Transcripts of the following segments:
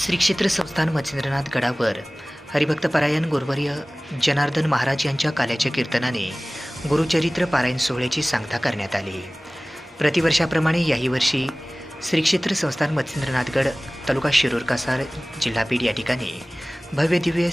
श्री क्षेत्र संस्थान मच्छिंद्रनाथ गडावर हरिभक्त गुरुवर्य जनार्दन महाराज यांच्या काल्याच्या कीर्तनाने गुरुचरित्र पारायण सोहळ्याची सांगता करण्यात आली. प्रतिवर्षाप्रमाणे याही वर्षी श्री क्षेत्र संस्थान मच्छिंद्रनाथगड तालुका शिरूर कासार जिल्हा बीड या ठिकाणी भव्य दिव्य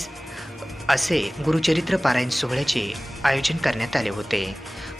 असे गुरुचरित्र पारायण सोहळ्याचे आयोजन करण्यात आले होते.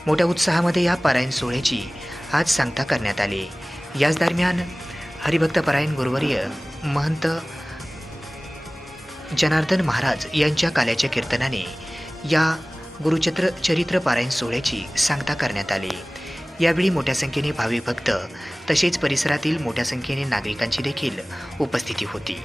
मोठ्या उत्साहामध्ये या पारायण सोहळ्याची आज सांगता करण्यात आली. याच दरम्यान हरिभक्तपारायण गुरुवर्य महंत जनार्दन महाराज यांच्या काल्याच्या कीर्तनाने या गुरुचत्र चरित्र पारायण सोहळ्याची सांगता करण्यात आली. यावेळी मोठ्या संख्येने भावी भक्त तसेच परिसरातील मोठ्या संख्येने नागरिकांची देखील उपस्थिती होती.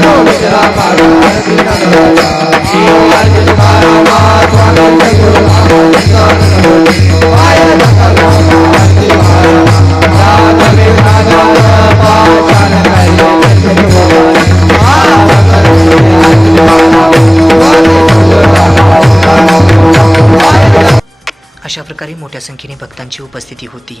अशा प्रकारे मोठ्या संख्येने भक्तांची उपस्थिती होती.